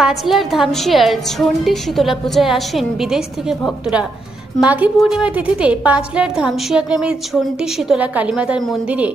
পাঁচলার ধামশিয়ার ঝন্ডি শীতলা পূজায় আসেন বিদেশ থেকে ভক্তরা। মাঘী পূর্ণিমা তিথিতে পাঁচলার ধামশিয়া গ্রামের ঝন্ডি শীতলা কালীমাতার মন্দিরে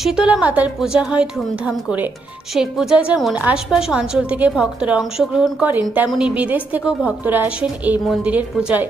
শীতলা মাতার পূজা হয় ধুমধাম করে। সেই পূজা যেমন আশপাশ অঞ্চল থেকে ভক্তরা অংশগ্রহণ করেন, তেমনি বিদেশ থেকেও ভক্তরা আসেন এই মন্দিরের পূজায়।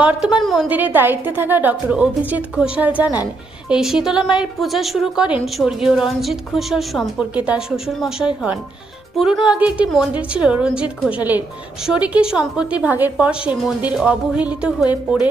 বর্তমান মন্দিরের দায়িত্বে থাকা ডক্টর অভিজিৎ ঘোষাল জানান, এই শীতলা মায়ের পূজা শুরু করেন স্বর্গীয় রঞ্জিত ঘোষাল সম্পর্কে তার শ্বশুরমশাই হন। পুরনো আগে একটি মন্দির ছিল রঞ্জিত ঘোষালের। শরিকি সম্পত্তি ভাগের পর সেই মন্দির অবহেলিত হয়ে পড়ে,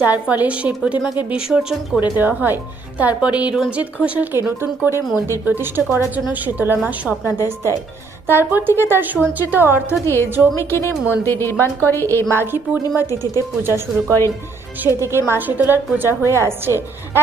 যার ফলে সেই প্রতিমাকে বিসর্জন করে দেওয়া হয়। তারপরে এই রঞ্জিত ঘোষালকে নতুন করে মন্দির প্রতিষ্ঠা করার জন্য শীতলা মা স্বপ্নাদেশ দেয়। তারপর থেকে তার সঞ্চিত অর্থ দিয়ে জমি কিনে মন্দির নির্মাণ করে এই মাঘী পূর্ণিমা তিথিতে পূজা শুরু করেন। সে থেকে মা শীতলার পূজা হয়ে আসছে।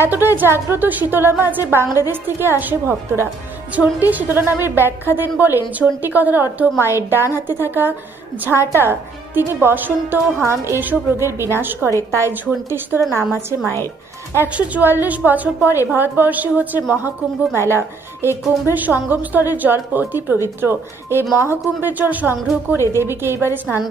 এতটাই জাগ্রত শীতলা মা যে বাংলাদেশ থেকে আসে ভক্তরা। ঝন্টি শীতলা নামের ব্যাখ্যা দেন বলেন, ঝন্টি কথার অর্থ মায়ের ডান হাতে থাকা ঝাঁটা। তিনি বসন্ত, হাম এইসব রোগের বিনাশ করে, তাই ঝন্টি শীতলা নাম আছে মায়ের। একশো চুয়াল্লিশ বছর পরে ভারতবর্ষে হচ্ছে মহাকুম্ভ মেলা। এই কুম্ভের সঙ্গম সঙ্গমস্থলের জল অতি পবিত্র। এই মহাকুম্ভের জল সংগ্রহ করে দেবীকে এইবারে স্নান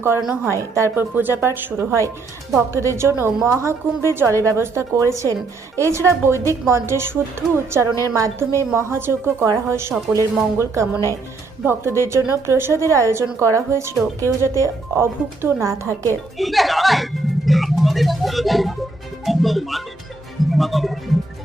করানো হয়। তারপর পূজাপাঠ শুরু হয়। ভক্তদের জন্য মহাকুম্ভের জলের ব্যবস্থা করেছেন। এছাড়া বৈদিক মন্ত্রের শুদ্ধ উচ্চারণের মাধ্যমে মহাযজ্ঞ করা হয় সকলের মঙ্গল কামনায়। ভক্তদের জন্য প্রসাদের আয়োজন করা হয়েছিল। কেউ যাতে অভুক্ত না থাকে।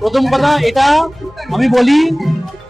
প্রথম কথা, এটা আমি বলি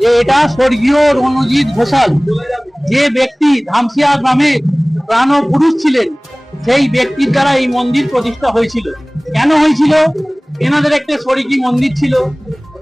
যে এটা স্বর্গীয় রণজিৎ ঘোষাল। যে ব্যক্তি ধামসিয়া গ্রামে প্রাণ পুরুষ ছিলেন, সেই ব্যক্তির দ্বারা এই মন্দির প্রতিষ্ঠা হয়েছিল। কেন হয়েছিল? এনাদের একটা স্বর্গী মন্দির ছিল।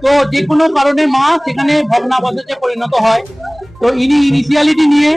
তো যে কোনো কারণে মা সেখানে ভগ্নাবশেষে পরিণত হয়। তো ইনি ইনিশিয়ালিটি নিয়ে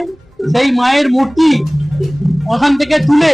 সেই মায়ের মূর্তি ওখান থেকে তুলে,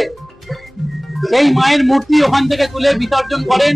সেই মায়ের মূর্তি ওখান থেকে তুলে বিসর্জন করেন।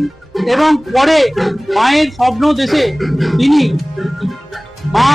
এবং পরে মায়ের স্বপ্ন দেশে তিনি মা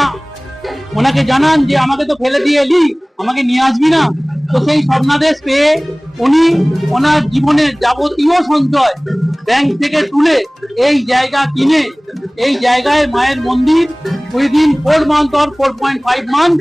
ওনাকে জানান যে, আমাকে তো ফেলে দিয়ে এলি, আমাকে নিয়ে আসবি না। তো সেই স্বপ্নাদেশ পেয়ে উনি ওনার জীবনের যাবতীয় সঞ্চয় ব্যাংক থেকে তুলে এই জায়গা কিনে, এই জায়গায় মায়ের মন্দির within four month or four point five month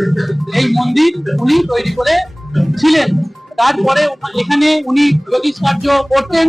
এই মন্দির উনি তৈরি করে ছিলেন। তারপরে এখানে উনি জ্যোতিষ কার্য করতেন।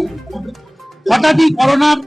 হঠাৎই করোনার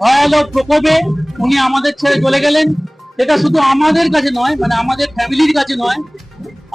ভয়াবহ প্রকোপে উনি আমাদের ছেড়ে চলে গেলেন। এটা শুধু আমাদের কাছে নয় মানে আমাদের ফ্যামিলির কাছে নয়,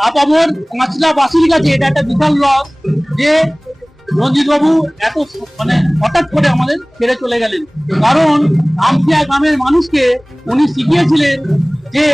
আপামর পাঁচলাবাসীর কাছে এটা একটা বিশাল লস যে রঞ্জিত বাবু এত মানে হঠাৎ করে আমাদের ছেড়ে চলে গেলেন। কারণ আমসিয়া গ্রামের মানুষকে উনি শিখিয়েছিলেন যে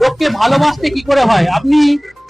লোককে ভালোবাসতে কি করে হয়। আপনি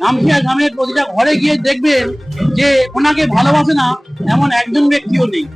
নামখিয়া গ্রামের প্রতিটা ঘরে গিয়ে দেখবেন যে ওনাকে ভালোবাসে না এমন একজন ব্যক্তিও নেই।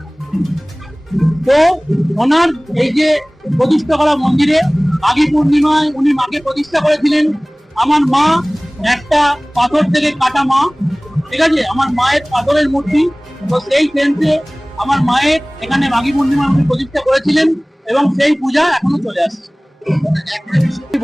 তো ওনার এই যে প্রতিষ্ঠা করা মন্দিরে মাঘী পূর্ণিমায় উনি মাকে প্রতিষ্ঠা করেছিলেন। আমার মা একটা পাথর থেকে কাটা মা, ঠিক আছে? আমার মায়ের পাথরের মূর্তি। তো সেই সেন্সে আমার মায়ের এখানে মাঘী পূর্ণিমা উনি প্রতিষ্ঠা করেছিলেন এবং সেই পূজা এখনও চলে আসছে।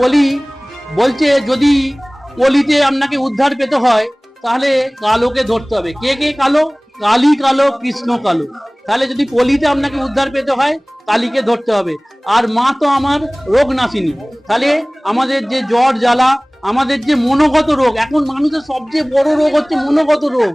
বলি, বলছে যদি কলিতে আপনাকে উদ্ধার পেতে হয়, তাহলে কালোকে ধরতে হবে। কে কে কালো? কালী কালো, কৃষ্ণ কালো। তাহলে যদি পলিতে আপনাকে উদ্ধার পেতে হয় কালীকে ধরতে হবে। আর মা তো আমার রোগ নাসিনী তাহলে আমাদের যে জ্বর, জ্বালা, আমাদের যে মনোগত রোগ, এখন মানুষের সবচেয়ে বড় রোগ হচ্ছে মনোগত রোগ।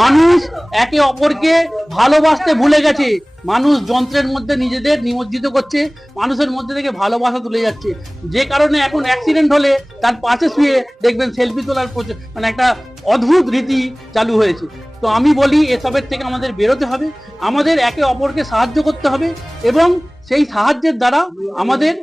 মানুষ একে অপরকে ভালোবাসতে ভুলে গেছে। মানুষ যন্ত্রের মধ্যে নিজেদের নিমজ্জিত করছে, মানুষের মধ্যে থেকে ভালোবাসা তুলে যাচ্ছে। যে কারণে এখন অ্যাক্সিডেন্ট হলে তার পাশে শুয়ে দেখবেন সেলফি তোলার মানে একটা অদ্ভুত রীতি চালু হয়েছে। তো আমি বলি, এসবের থেকে আমাদের বেরোতে হবে, আমাদের একে অপরকে সাহায্য করতে হবে এবং সেই সাহায্যের দ্বারা আমাদের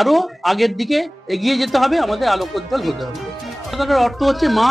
আরও আগের দিকে এগিয়ে যেতে হবে, আমাদের আলোকোজ্জ্বল হতে হবে। অর্থ হচ্ছে মা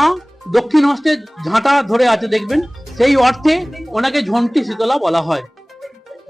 দক্ষিণ হস্তে ঝাঁটা ধরে আছে, দেখবেন? সেই অর্থে ওনাকে ঝন্টি শীতলা বলা হয়।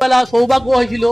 বেলা সৌভাগ্য হয়েছিল,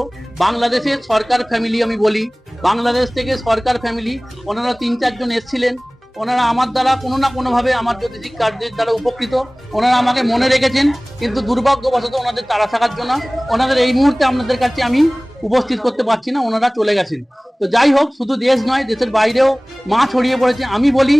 বাংলাদেশের সরকার ফ্যামিলি আমি বলি। বাংলাদেশ থেকে সরকার ফ্যামিলি ওনারা তিন চারজন এসেছিলেন। ওনারা আমার দ্বারা কোনো না কোনোভাবে আমার জ্যোতিষিক কার্যের দ্বারা উপকৃত। ওনারা আমাকে মনে রেখেছেন, কিন্তু দুর্ভাগ্যবশত ওনাদের তারা থাকার জন্য ওনাদের এই মুহূর্তে আপনাদের কাছে আমি উপস্থিত করতে পারছি না, ওনারা চলে গেছেন। তো যাই হোক, শুধু দেশ নয়, দেশের বাইরেও মা ছড়িয়ে পড়েছে। আমি বলি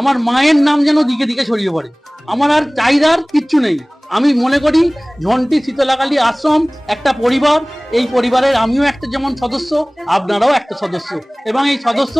আমার মায়ের নাম যেন দিকে দিকে ছড়িয়ে পড়ে। আমার আর চাহিদার কিচ্ছু নেই। আমি মনে করি ঝন্টি শীতলাকালী আশ্রম একটা পরিবার এই পরিবারের আমিও একটা যেমন সদস্য আপনারাও একটা সদস্য। এবং এই সদস্য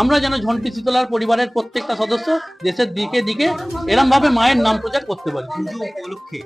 আমরা যেন ঝন্টি শীতলার পরিবারের প্রত্যেকটা সদস্য দেশের দিকে দিকে এরমভাবে মায়ের নাম প্রচার করতে পারি। পুজো উপলক্ষে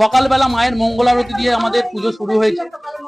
সকালবেলা মায়ের মঙ্গল আরতি দিয়ে আমাদের পুজো শুরু হয়েছে।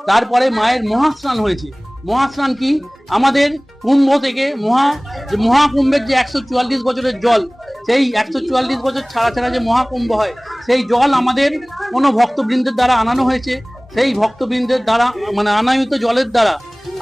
তারপরে মায়ের মহাস্নান হয়েছে। মহাস্নান কি? আমাদের কুম্ভ থেকে মহা যে মহাকুম্ভের যে একশো চুয়াল্লিশ বছরের জল, সেই একশো চুয়াল্লিশ বছর ছাড়া ছাড়া যে মহাকুম্ভ হয়, সেই জল আমাদের কোনো ভক্তবৃন্দের দ্বারা আনানো হয়েছে। সেই ভক্তবৃন্দের দ্বারা মানে আনায়িত জলের দ্বারা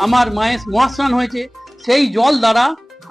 আমার মায়ের মহাস্নান হয়েছে। সেই জল দ্বারা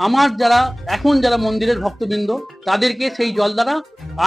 আমার যারা, এখন যারা মন্দিরের ভক্তবৃন্দ, তাদেরকে সেই জল দ্বারা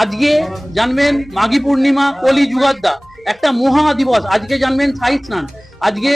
আজকে জানবেন মাঘী পূর্ণিমা, কলি যুগাদ্দা, একটা মহা দিবস। আজকে জানবেন ছাই স্নান। আজকে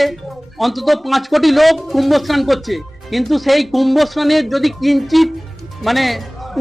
অন্তত পাঁচ কোটি লোক কুম্ভ স্নান করছে। কিন্তু সেই কুম্ভ স্নানের যদি কিঞ্চিত মানে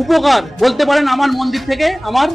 উপকার বলতে পারেন আমার মন্দির থেকে, আমার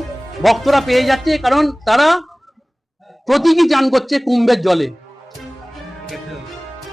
ভক্তরা পেয়ে যাচ্ছে, কারণ তারা প্রতীকী চান করছে কুম্ভের জলে।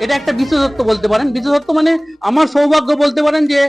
এটা একটা বিশেষত্ব বলতে পারেন। বিশেষত্ব মানে আমার সৌভাগ্য বলতে পারেন যে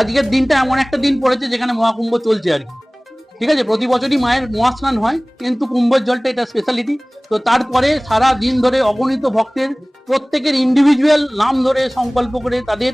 আজকের দিনটা এমন একটা দিন পড়েছে যেখানে মহাকুম্ভ চলছে আর কি। ঠিক আছে, প্রতি বছরই মায়ের মহাস্নান হয়, কিন্তু কুম্ভের জলটা এটা স্পেশালিটি তো তারপরে সারা দিন ধরে অগণিত ভক্তের, প্রত্যেকের ইন্ডিভিজুয়াল নাম ধরে সংকল্প করে তাদের।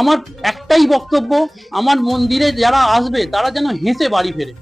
আমার একটাই বক্তব্য, আমার মন্দিরে যারা আসবে, তারা যেন হেসে বাড়ি ফেরে।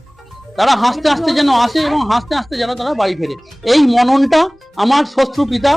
তারা হাসতে হাসতে যেন আসে এবং হাসতে হাসতে যেন তারা বাড়ি ফেরে। এই মননটা আমার শত্রু পিতা,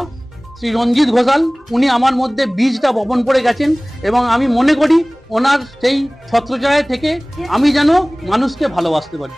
শ্রী রঞ্জিত ঘোষাল, উনি আমার মধ্যে বীজটা বপন করে গেছেন এবং আমি মনে করি ওনার সেই ছত্রছায়া থেকে আমি যেন মানুষকে ভালোবাসতে পারি।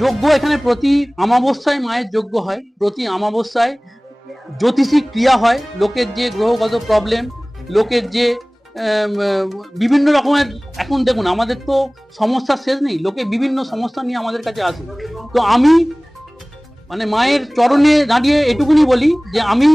যজ্ঞ এখানে প্রতি আমাবস্যায় মায়ের যজ্ঞ হয়, প্রতি আমাবস্যায় জ্যোতিষী ক্রিয়া হয়, লোকের যে গ্রহগত প্রবলেম লোকের যে বিভিন্ন রকমের, এখন দেখুন আমাদের তো সমস্যার শেষ নেই, লোকে বিভিন্ন সমস্যা নিয়ে আমাদের কাছে আসে। তো আমি মানে মায়ের চরণে দাঁড়িয়ে এটুকুনি বলি যে আমি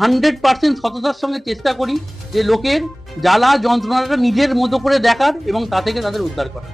হান্ড্রেড পার্সেন্ট সততার সঙ্গে চেষ্টা করি যে লোকের জ্বালা যন্ত্রণাটা নিজের মতো করে দেখার এবং তা থেকে তাদের উদ্ধার করার।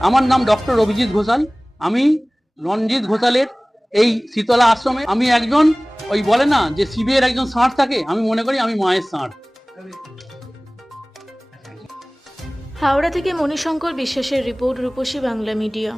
আমার নাম ডক্টর অভিজিৎ ঘোষাল। আমি রঞ্জিত ঘোষালের এই শীতলা আশ্রমে। আমি একজন ওই বলে না যে শিবের একজন ষাঁড় থাকে আমি মনে করি আমি মায়ের ষাঁড়। হাওড়া থেকে মণিশঙ্কর বিশ্বাসের রিপোর্ট রূপসী বাংলা মিডিয়া।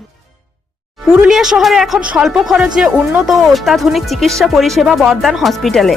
পুরুলিয়া শহরে এখন স্বল্প খরচে উন্নত ও অত্যাধুনিক চিকিৎসা পরিষেবা বর্দান হসপিটালে।